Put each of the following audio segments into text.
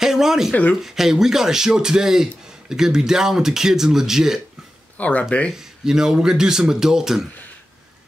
Hey, Ronnie. Hey, Lou. Hey, we got a show today. They're going to be down with the kids and legit. All right, babe. You know, we're going to do some adulting.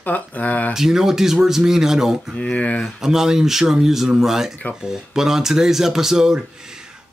Uh, uh, Do you know what these words mean? I don't. yeah, I'm not even sure I'm using them right. couple. But on today's episode,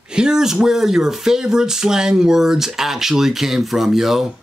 here's where your favorite slang words actually came from, yo.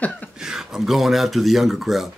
I'm going after the younger crowd.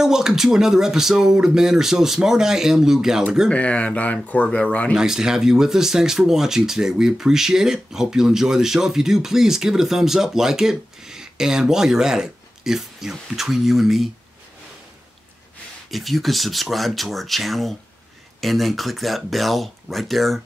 There, welcome to another episode of Men Are So Smart. I am Lou Gallagher. And I'm Corvette Ronnie. Nice to have you with us. Thanks for watching today. We appreciate it. Hope you'll enjoy the show. If you do, please give it a thumbs up, like it. And while you're at it, if, you know, between you and me, if you could subscribe to our channel and then click that bell right there,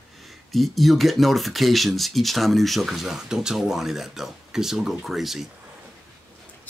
you'll get notifications each time a new show comes out. Don't tell Ronnie that though, because he'll go crazy.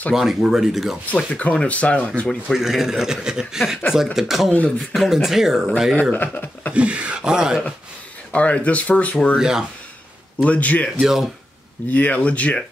Like, Ronnie, we're ready to go. it's like the cone of silence when you put your hand up. It's like the cone of Conan's hair right here. All right. All right, this first word, Yeah. legit. Yo. Yeah, legit.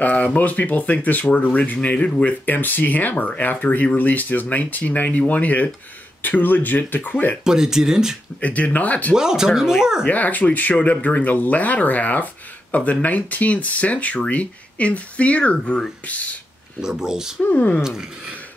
Uh, most people think this word originated with MC Hammer after he released his 1991 hit "Too Legit to Quit." But it didn't. It did not. Well, tell me more. Yeah, actually, it showed up during the latter half of the 19th century in theater groups. Liberals. Hmm.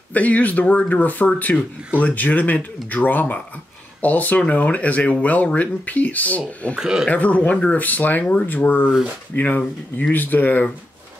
They used the word to refer to legitimate drama, also known as a well-written piece. Oh, okay. Ever wonder if slang words were, you know, used? Uh,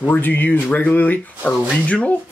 words you use regularly are regional?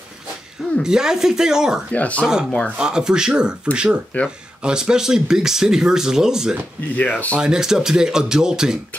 Yeah, I think they are. Yeah, some Uh, of them are. Uh, for sure, for sure. Yep. Uh, especially big city versus little city. Yes. All right, next up today, adulting.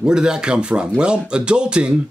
Where did that come from? Well, adulting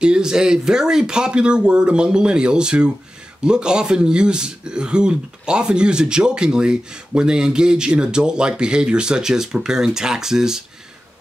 is a very popular word among millennials who look often use who often use it jokingly when they engage in adult-like behavior such as preparing taxes,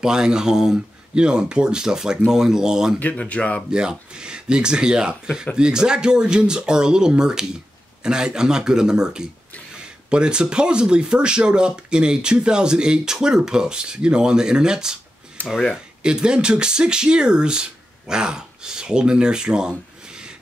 buying a home, you know, important stuff like mowing the lawn. Getting a job. Yeah, the exa- yeah, the exact origins are a little murky, and I, I'm not good on the murky. But it supposedly first showed up in a 2008 Twitter post, you know, on the internets. Oh yeah. It then took six years, wow, holding in there strong,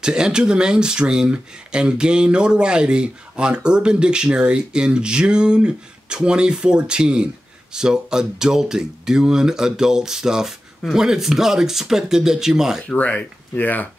to enter the mainstream and gain notoriety on Urban Dictionary in June 2014. So, adulting, doing adult stuff hmm. when it's not expected that you might. Right. Yeah.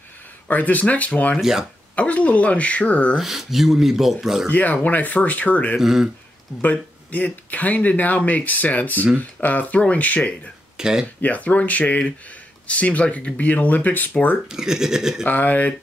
All right. This next one. Yeah. I was a little unsure. You and me both, brother. Yeah, when I first heard it, Mm-hmm. but it kind of now makes sense. Mm-hmm. Uh, throwing shade. Okay. Yeah, throwing shade seems like it could be an Olympic sport. uh, and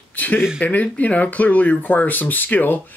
it, you know, clearly requires some skill.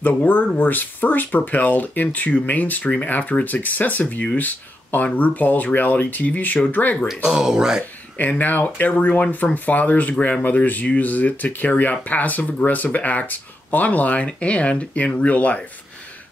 The word was first propelled into mainstream after its excessive use on RuPaul's reality TV show Drag Race. Oh, right. And now everyone from fathers to grandmothers uses it to carry out passive aggressive acts online and in real life.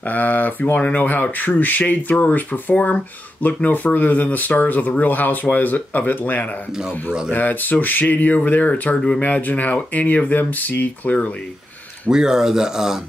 Uh, if you want to know how true shade throwers perform, look no further than the stars of the Real Housewives of Atlanta. Oh, brother. Uh, it's so shady over there, it's hard to imagine how any of them see clearly. We are the uh,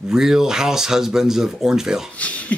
real house husbands of Orangevale.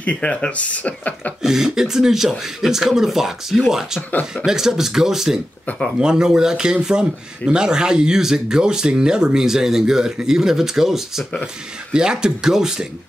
yes. It's a new show. It's coming to Fox. You watch. Next up is ghosting. Uh-huh. Want to know where that came from? No matter how you use it, ghosting never means anything good, even if it's ghosts. The act of ghosting,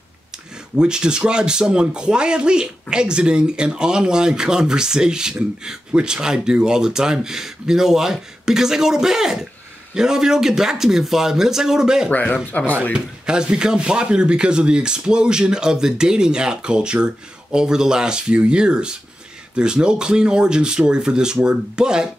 which describes someone quietly exiting an online conversation, which I do all the time. You know why? Because I go to bed. You know, if you don't get back to me in five minutes, I go to bed. Right, I'm, I'm All right. asleep. Has become popular because of the explosion of the dating app culture over the last few years. There's no clean origin story for this word, but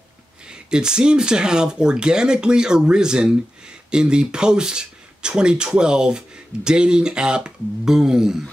it seems to have organically arisen in the post 2012 dating app boom.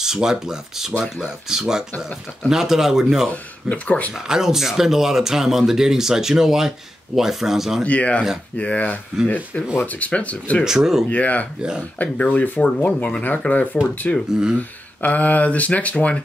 Swipe left, swipe left, swipe left. Not that I would know. Of course not. I don't No. spend a lot of time on the dating sites. You know why? Wife frowns on it. Yeah, yeah. It, it, well, it's expensive too. True. Yeah, Yeah. I can barely afford one woman. How could I afford 2 Mm-hmm. Uh, this next one,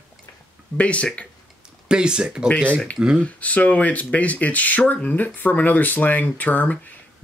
basic. Basic. Okay. Mm-hmm. Basic. So it's base. It's shortened from another slang term,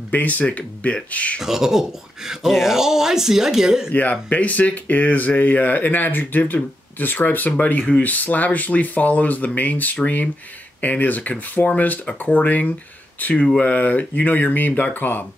basic bitch. Oh, oh, Yeah. oh! I see. I get it. Yeah, basic is a uh, an adjective to describe somebody who slavishly follows the mainstream and is a conformist according to uh, you know your meme.com.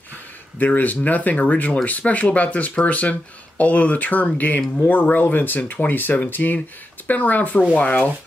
There is nothing original or special about this person, although the term gained more relevance in 2017. It's been around for a while.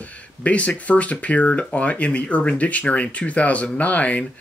Basic first appeared on, in the Urban Dictionary in 2009,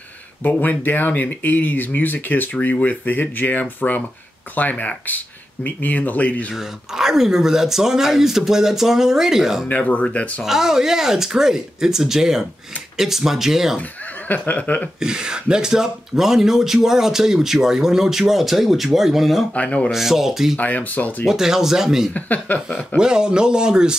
but went down in 80s music history with the hit jam from Klymaxx. Meet Me in the Ladies' Room. I remember that song. I used to play that song on the radio. I never heard that song. Oh yeah, it's great. It's a jam. It's my jam. Next up, Ron, you know what you are? I'll tell you what you are. You want to know what you are? I'll tell you what you are. You want to know? I know what I am. Salty. I am salty. What the hell does that mean? well, no longer is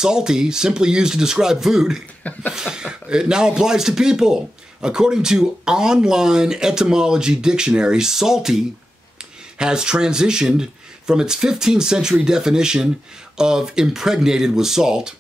salty simply used to describe food. it now applies to people. According to Online Etymology Dictionary, salty has transitioned from its 15th century definition of impregnated with salt,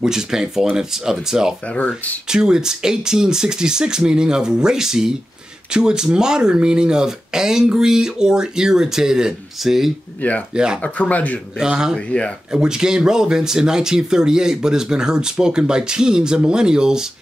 which is painful in its of itself, That hurts. to its 1866 meaning of racy, to its modern meaning of angry or irritated. See? Yeah. Yeah. A curmudgeon, basically. Uh-huh. Yeah. Which gained relevance in 1938, but has been heard spoken by teens and millennials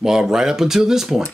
well, right up until this point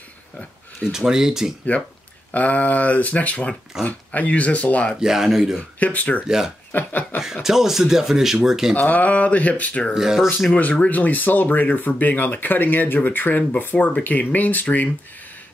in 2018. Yep. Uh, this next one. huh? I use this a lot. Yeah, I know you do. Hipster. Yeah. Tell us the definition, where it came from. Ah, the hipster. Yes. A person who was originally celebrated for being on the cutting edge of a trend before it became mainstream.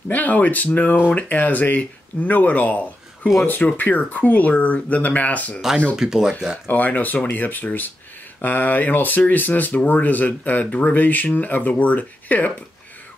Now it's known as a know it all who wants to appear cooler than the masses. I know people like that. Oh, I know so many hipsters. Uh, in all seriousness, the word is a, a derivation of the word hip,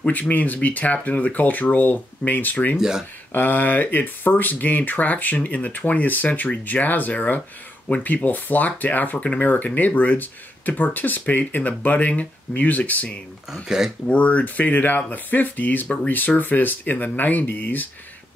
which means be tapped into the cultural mainstream. Yeah. Uh, it first gained traction in the 20th century jazz era when people flocked to African American neighborhoods to participate in the budding music scene. Okay. Word faded out in the 50s but resurfaced in the 90s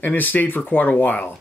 and has stayed for quite a while.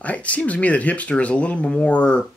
I, it seems to me that hipster is a little more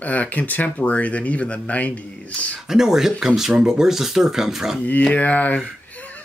uh, contemporary than even the 90s. I know where hip comes from, but where's the stir come from? Yeah,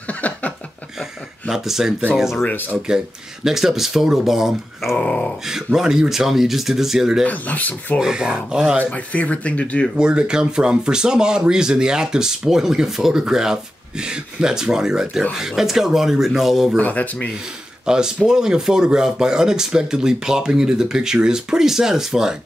Not the same thing. all is the wrist. Okay. Next up is photobomb. oh, Ronnie, you were telling me you just did this the other day. I love some photobomb. All right. It's my favorite thing to do. Where did it come from? For some odd reason, the act of spoiling a photograph. That's Ronnie right there. That's got Ronnie written all over it. Oh, that's me. Uh, spoiling a photograph by unexpectedly popping into the picture is pretty satisfying.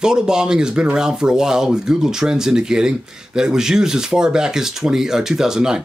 Photobombing has been around for a while, with Google Trends indicating that it was used as far back as 20, uh, 2009.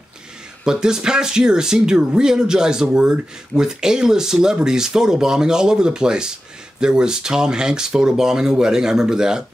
But this past year seemed to re energize the word with A list celebrities photobombing all over the place. There was Tom Hanks photobombing a wedding, I remember that.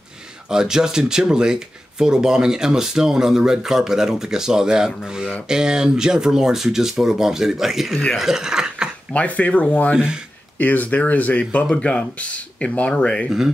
Uh, Justin Timberlake photobombing Emma Stone on the red carpet. I don't think I saw that. I remember that. And Jennifer Lawrence, who just photobombs anybody. Yeah. My favorite one is there is a Bubba Gumps in Monterey, Mm-hmm.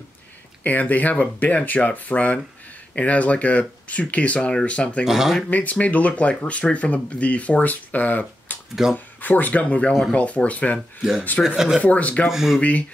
and they have a bench out front, it has like a suitcase on it or something. Uh-huh. It's made to look like straight from the the Forrest uh, Gump. Forrest Gump movie. I want to call it Forrest Fenn. Mm-hmm. Yeah. straight from the Forrest Gump movie.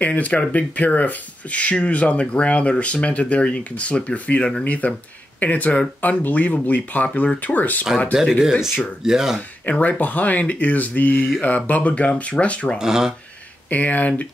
And it's got a big pair of shoes on the ground that are cemented there. You can slip your feet underneath them. And it's an unbelievably popular tourist spot I to bet take it a is. picture. Yeah. And right behind is the uh, Bubba Gump's restaurant. Uh-huh. And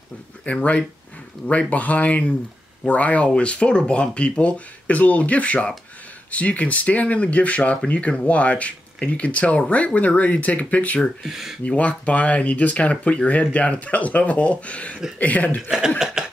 and right right behind where I always photobomb people is a little gift shop. So you can stand in the gift shop and you can watch and you can tell right when they're ready to take a picture. And you walk by and you just kind of put your head down at that level and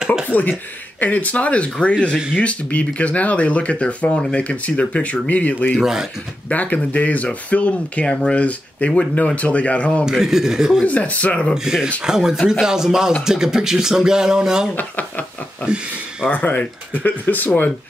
hopefully and it's not as great as it used to be because now they look at their phone and they can see their picture immediately. Right. Back in the days of film cameras, they wouldn't know until they got home that who is that son of a bitch? I went 3,000 miles to take a picture of some guy I don't know. All right, this one,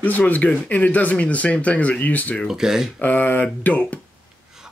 this one's good, and it doesn't mean the same thing as it used to. Okay. Uh, dope.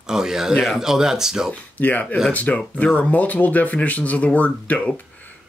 Oh, yeah. that- Yeah. Oh, that's dope. Yeah, that's dope. There are multiple definitions of the word dope: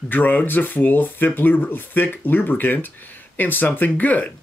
drugs, a fool, thick, lub- thick lubricant, and something good.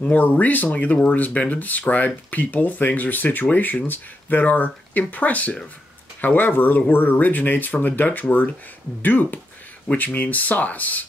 More recently, the word has been to describe people, things, or situations that are impressive. However, the word originates from the Dutch word doop, which means sauce.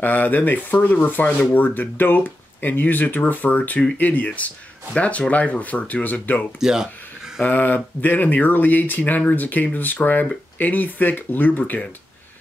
Uh, then they further refine the word to dope and use it to refer to idiots. That's what I refer to as a dope. Yeah. Uh, then in the early 1800s, it came to describe any thick lubricant,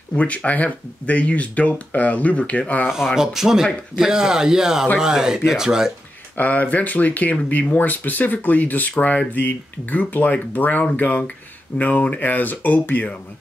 which I have. They use dope uh, lubricant uh, on Oh, plumbing. pipe- pipe yeah, dope. yeah, Pipe right. dope, yeah. That's right. Uh, eventually, it came to be more specifically described the goop-like brown gunk known as opium.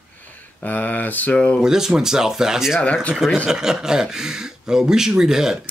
Uh, so Boy, this went south fast. yeah, that's crazy. Uh, we should read ahead.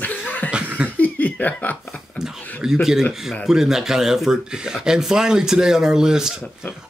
yeah. No, are you kidding? Put in that kind of effort. And finally, today on our list,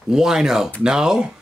wino. No,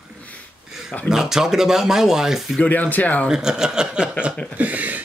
I'm not talking about my wife. you go downtown.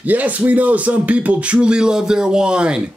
Yes, we know some people truly love their wine,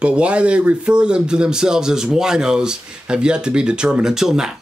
but why they refer them to themselves as winos have yet to be determined until now.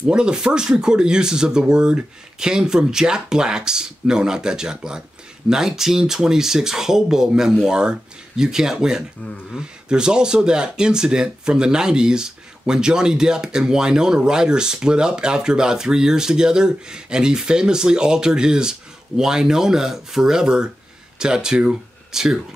One of the first recorded uses of the word came from Jack Black's, no, not that Jack Black, 1926 hobo memoir, You Can't Win. There's also that incident from the 90s when Johnny Depp and Winona Ryder split up after about three years together, and he famously altered his Winona Forever tattoo to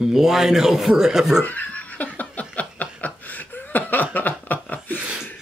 Wino Forever.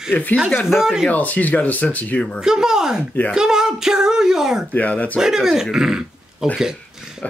If he's That's got nothing funny. else, he's got a sense of humor. Come on. Yeah. Come on, care who you are. Yeah, that's Wait a that's minute. good. Okay.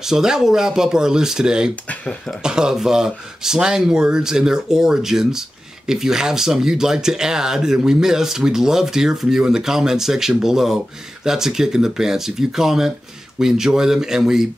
So that will wrap up our list today of uh, slang words and their origins. If you have some you'd like to add and we missed, we'd love to hear from you in the comment section below. That's a kick in the pants. If you comment, we enjoy them and we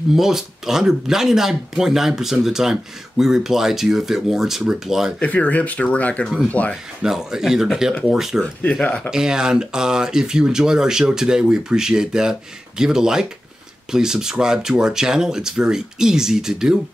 most 100 99.9% of the time we reply to you if it warrants a reply. If you're a hipster, we're not going to reply. No, either hip or stir. Yeah. And uh, if you enjoyed our show today, we appreciate that. Give it a like. Please subscribe to our channel. It's very easy to do.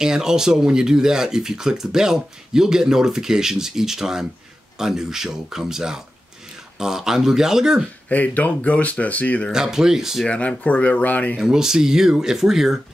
And also, when you do that, if you click the bell, you'll get notifications each time a new show comes out. Uh, I'm Lou Gallagher, hey, don't ghost us either. Now, please. Yeah, and I'm Corvette Ronnie. and we'll see you if we're here.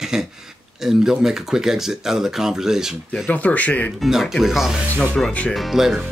and don't make a quick exit out of the conversation. Yeah, don't throw shade No, in please. the comments. No throwing shade. Later.